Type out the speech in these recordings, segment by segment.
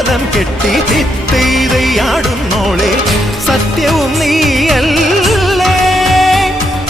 കോലം കെട്ടി തിത്തൈതയാടുന്നോളെ സത്യവും നീയല്ലേ.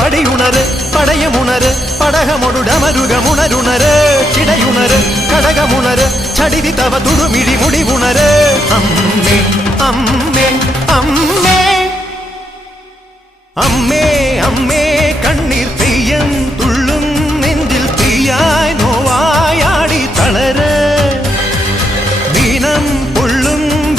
പടിയുണര് പടയമുണര് പടകമൊടുടമരുകമുണരുണര് ചിടയുണര് കടകമുണര് ചടിതി തവ തുടുമിഴി മുടിവുണര്. അമ്മേ അമ്മേ അമ്മേ. അമ്മേ അമ്മേ.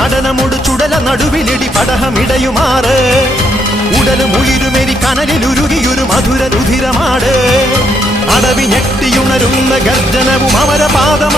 നടനമൊടു ചുടല നടുവിലിടി പടഹമിടയുമാറ്. ഉടലും ഉയിരുമെരി കനലിലുരുകിയൊരു മധുര രുധിരമാട്. അടവി ഞെട്ടിയുണരുന്ന ഗർജനവും അമരപാദമണി